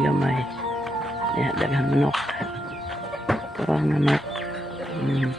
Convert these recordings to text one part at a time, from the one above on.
gamay. Diha daghan manok. Parang manok. Mm.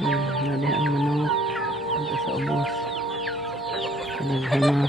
Mm, na diha ang manok. Punta sa ubos. Daghan na.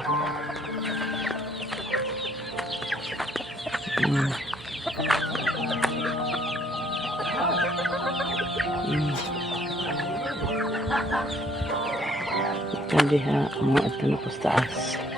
Mm. Mm. Ha, mga ito na ko sa taas.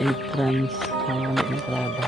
Sa entrance, mga entrada.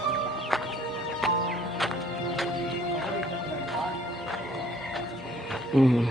Mm.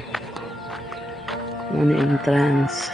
Mga entrance.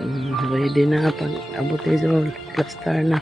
Mm, ready na pag abot ito, plaster na.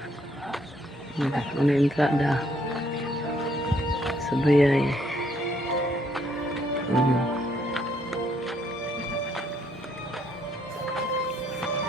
Mga entrada. Sabayay. Mm.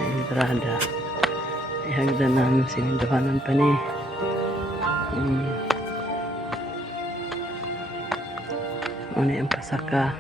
entrada ihagdan namin sininduhanan pa ni hmm. ano pasaka?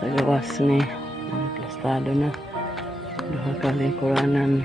Sa gawas ni ang plastado na. Duha ka lingkuranan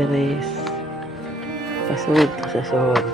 ano sahod.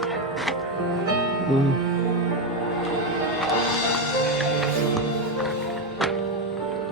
Hmm.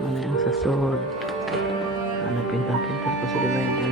ano yung sahod? Ano pinta-pinta ko sa divider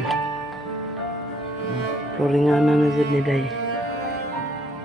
hmm. puringanan na dyan ni day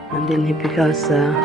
nandin hipikaw sa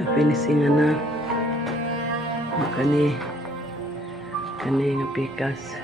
napinisingan na. Kani kani nga pikas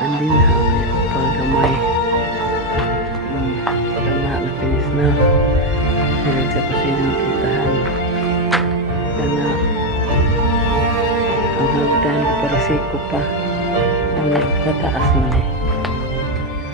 andin na may upang na meron sa kusinang puntahan. Kana ang hagdan para siko pa ang nagpataas man eh.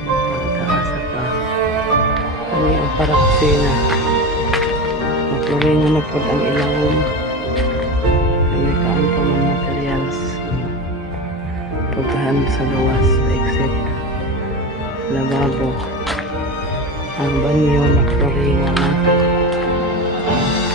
Pagkataas pa. Ano ang para kusina? Magpuringan na po ang ilawom may kaan pa man materials. Puntahan sa gawas exit. Lababo ang banyo na floringan na.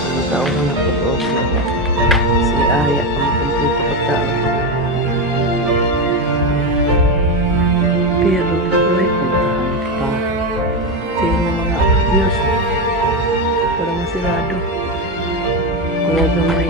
Ang tao na naputok si Aya ang kumpleto ko tao. Pero may puntahan pa. Tingin ng mga news para masirado wala gamay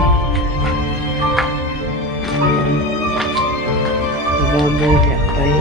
Ayan. lababo yapay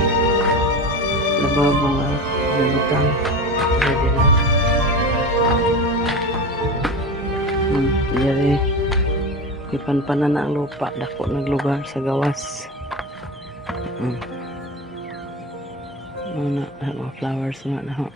lababo nga lubutang ready na hmm, yari ipanpanan na ang lupa dako naglugar sa gawas hmm. ano na mga flowers na na ho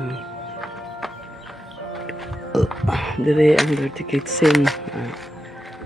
hmm. dire ang dirty kitchen ah.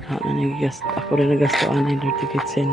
Nagigas, ako rin nagastoan ng dirty kitchen.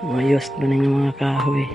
Mga yost ba ng mga kahoy.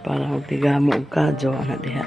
Para huwag tigamo og kadyo, anak diha.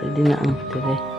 Ready na ang tire.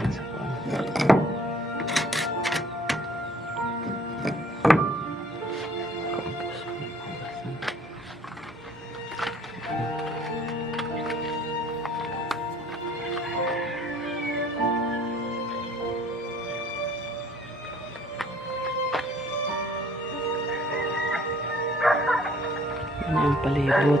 Palibot?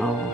Oh.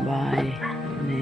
Bye. Ini.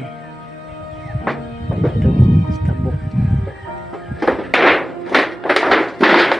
Ito. Stabok.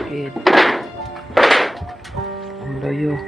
Kid. Ang loyo.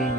Saging.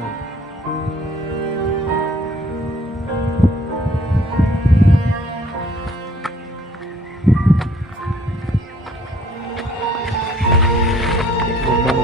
Ibabaw.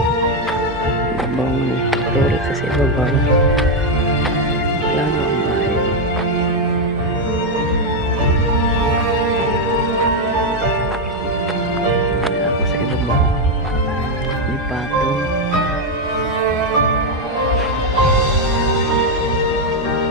Ibabaw na. Tulit sa ibabaw. Klaro ang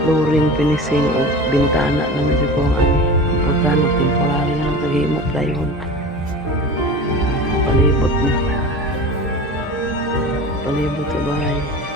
Flooring, finishing o bintana naman siya kung ano. Importante, temporary na lang taghimot plywood. Palibot mo. Palibot sa bahay.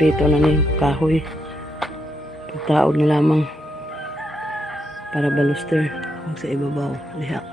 Dito na na yung kahoy. Pagtaod na lamang. Para baluster. Huwag sa ibabaw. Liha.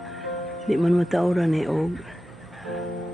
Di man matauran eh. Og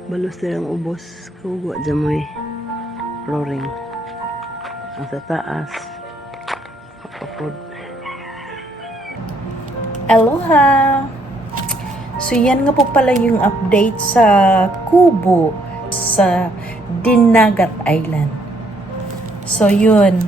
baluster ang ubos. Kugwa eh. Flooring. Ang sa taas. Kapapod. Aloha! So yan nga po pala yung update sa Kubo sa Dinagat Island. So yun,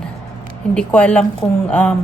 hindi ko alam kung um,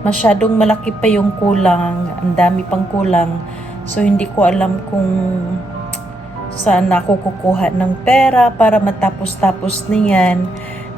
masyadong malaki pa yung kulang, ang dami pang kulang. So hindi ko alam kung saan ako kukuha ng pera para matapos-tapos na yan.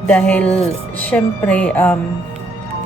Dahil syempre um,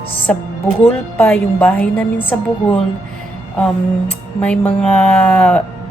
sa Bohol pa, yung bahay namin sa Bohol, um, may mga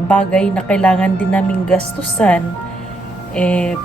bagay na kailangan din namin gastusan. Eh,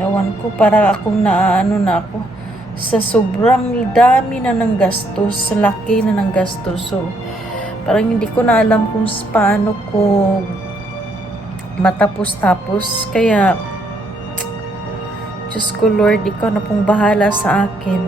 ewan ko, para akong naano na ako sa sobrang dami na ng gastos, sa laki na ng gastos. So, parang hindi ko na alam kung paano ko matapos-tapos. Kaya, Diyos ko Lord, ikaw na pong bahala sa akin.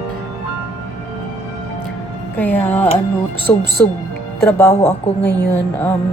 Kaya ano, sub-sub trabaho ako ngayon. Um,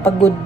pagod.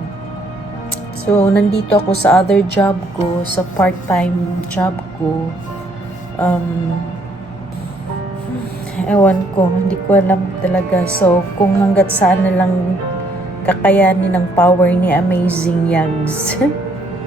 So, nandito ako sa other job ko, sa part-time job ko. Um, ewan ko, hindi ko alam talaga. So, kung hanggat saan na lang kakayanin ng power ni Amazing Yags.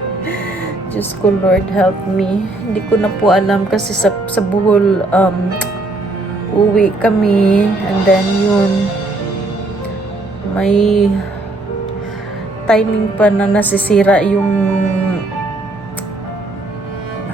Diyos ko, Lord, help me. Hindi ko na po alam kasi sa, sa buhol, um, uwi kami and then yun may timing pa na nasisira yung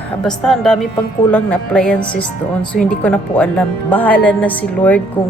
Ah, basta ang dami pang kulang na appliances doon. So hindi ko na po alam. Bahala na si Lord kung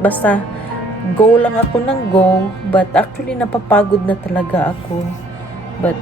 basta go lang ako ng go but actually napapagod na talaga ako. But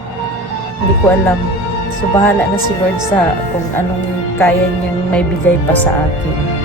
hindi ko alam. So bahala na si Lord sa kung anong kaya niyang may bigay pa sa akin.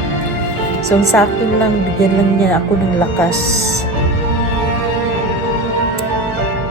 So, sa akin lang, bigyan lang niya ako ng lakas.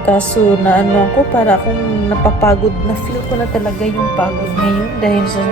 Kaso, na ano ako, para akong napapagod, na feel ko na talaga yung pagod ngayon dahil sa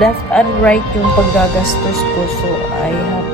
left and right yung paggagastos ko. So, I have...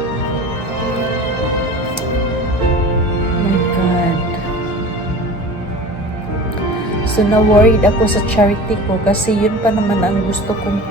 So, na-worried ako sa charity ko kasi yun pa naman ang gusto kong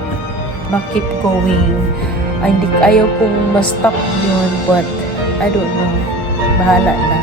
ma-keep going. Hindi, ayaw kong ma-stop yun, but I don't know. Bahala na.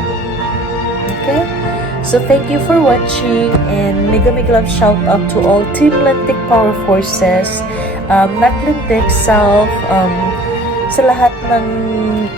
Okay? So, thank you for watching and mega mega love shout out to all Team Lentic Power Forces, um, Not Lentic Self, um, sa lahat ng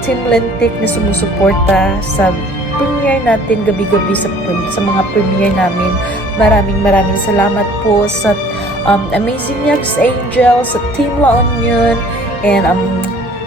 Team Lentic na sumusuporta sa premiere natin gabi-gabi sa, sa mga premiere namin. Maraming maraming salamat po sa um, Amazing Yags Angel, sa Team La Union, and um,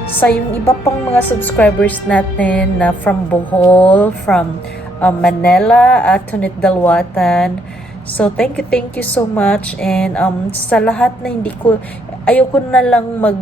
sa yung iba pang mga subscribers natin na from Bohol, from um, Manila, at Tunit Dalwatan. So, thank you, thank you so much. And um, sa lahat na hindi ko, ayoko na lang mag,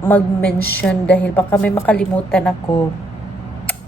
mag-mention dahil baka may makalimutan ako.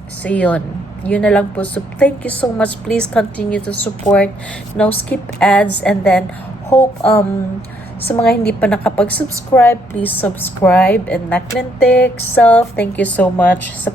So, yun. yun na lang po. So, thank you so much. Please continue to support. No skip ads. And then, hope, um, sa mga hindi pa nakapag-subscribe, please subscribe. And Naklintik, self, thank you so much sa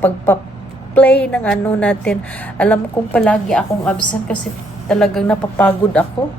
pagpa-play ng ano natin. Alam kong palagi akong absent kasi talagang napapagod ako.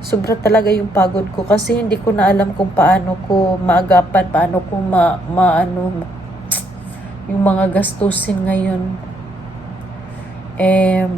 Sobra talaga yung pagod ko kasi hindi ko na alam kung paano ko maagapan, paano ko ma, maano, yung mga gastusin ngayon. Um,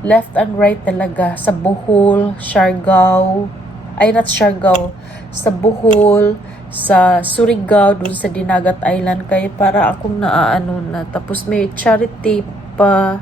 left and right talaga sa Bohol, Siargao, ay not sa Bohol, sa Surigao, dun sa Dinagat Island. Kaya para akong naaano na. Tapos may charity pa.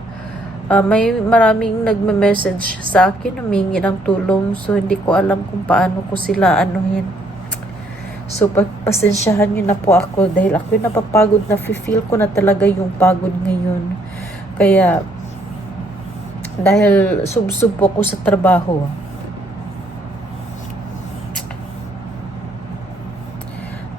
Ah, may maraming nagme-message sa akin humingi ng tulong. So hindi ko alam kung paano ko sila anuhin. So, pagpasensyahan nyo na po ako dahil ako yung napapagod. Na feel ko na talaga yung pagod ngayon. Kaya, dahil sub-sub po ako sa trabaho.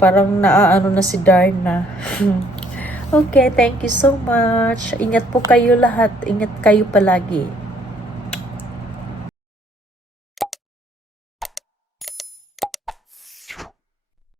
Parang naaano na si Darna. okay, thank you so much. Ingat po kayo lahat. Ingat kayo palagi.